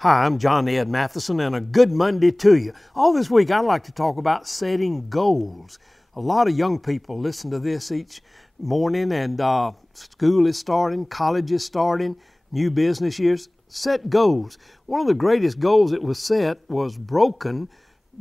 Hi, I'm John Ed Mathison, and a good Monday to you. All this week, I'd like to talk about setting goals. A lot of young people listen to this each morning, and uh, school is starting, college is starting, new business years. Set goals. One of the greatest goals that was set was broken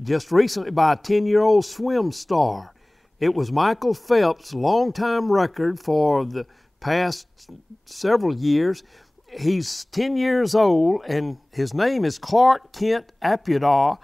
just recently by a 10 year old swim star. It was Michael Phelps' longtime record for the past several years he's 10 years old and his name is Clark Kent Apuada,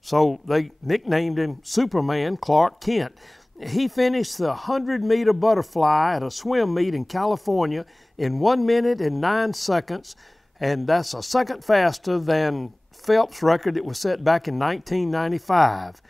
so they nicknamed him Superman Clark Kent. He finished the 100 meter butterfly at a swim meet in California in 1 minute and 9 seconds, and that's a second faster than Phelps' record that was set back in 1995.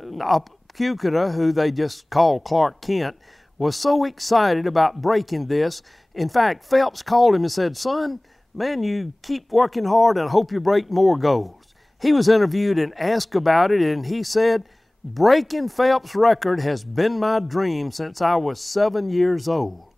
Apuada, who they just called Clark Kent, was so excited about breaking this in fact, Phelps called him and said, Son, man, you keep working hard and I hope you break more goals. He was interviewed and asked about it, and he said, Breaking Phelps' record has been my dream since I was seven years old.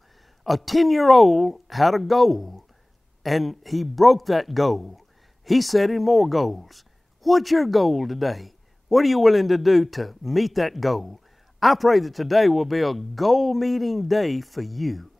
A 10 year old had a goal, and he broke that goal. He set him more goals. What's your goal today? What are you willing to do to meet that goal? I pray that today will be a goal meeting day for you.